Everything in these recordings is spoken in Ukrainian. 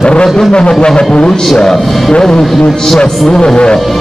родинного благополуччя, довгих літ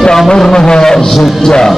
та мирного життя.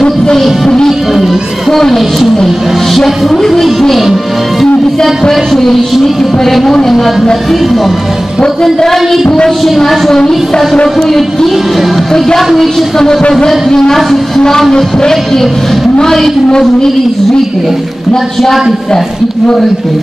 У цей світлий, сонячний, щасливий день 71-ї річниці перемоги над нацизмом по центральній площі нашого міста крокують ті, хто, дякуючи самопожертві наших славних предків, мають можливість жити, навчатися і творити.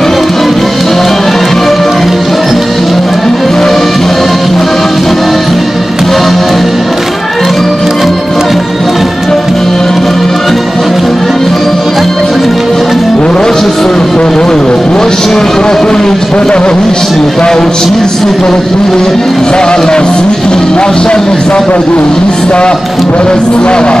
крокують педагогічні та учнівські колективи загальноосвітніх навчальних закладів міста Береслава.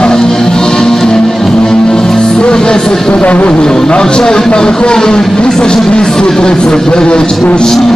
110 педагогів навчають та виховують 1239 учнів.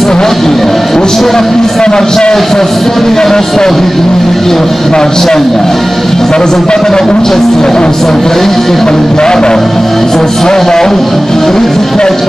Сьогодні у школах міста навчається 190 відмінників навчання. За результатами участі у всеукраїнських олімпіадах з основ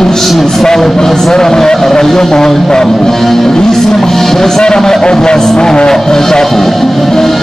наук 35 учнів стали призерами районного етапу, вісім призерами обласного етапу.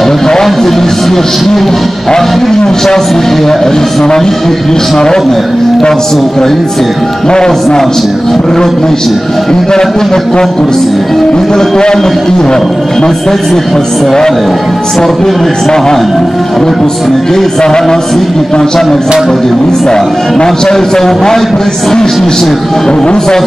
Вихованці міських шкіл, активні учасники різноманітних міжнародних та всеукраїнських, мовознавчих, природничих, інтерактивних конкурсів, інтелектуальних ігор, мистецьких фестивалів, спортивних змагань. Випускники загальноосвітніх навчальних закладів міста навчаються у найпрестижніших вузах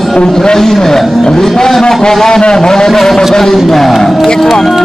України. Вітаємо колону молодого покоління! Як вам?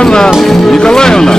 Анна Николаевна.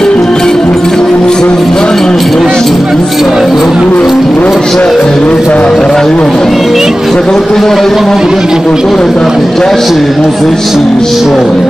Це колективно районного будинку культури та дитячої музичної школи.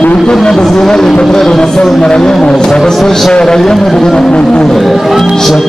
Культурне дозвілення потреби населення району забезпечує районний будинок культури що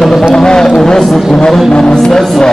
та допомагає у розвитку народного мистецтва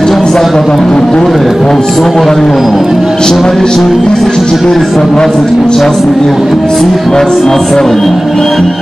30 закладам культури по всьому району, що налічує 1420 учасників всіх верст населення.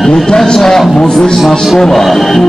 Дитяча музична школа,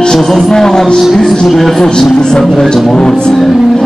що заснована в 1963 році.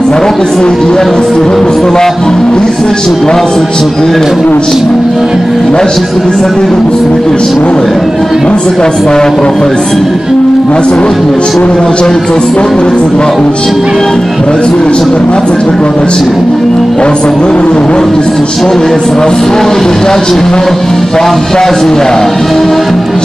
За роки своєї діяльності випустила 1024 учні. Для 60 випускників школи музика стала професією. На сьогодні в школі навчаються 132 учні, працює 14 викладачів. Особливою гордістю школи є зразковий дитячий хор «Фантазія»,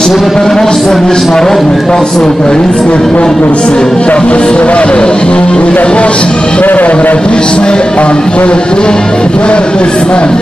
що є переможцем міжнародних та всеукраїнських конкурсів та фестивалів. І також хореографічний колектив «Дивертисмент».